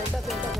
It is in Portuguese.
Look here, both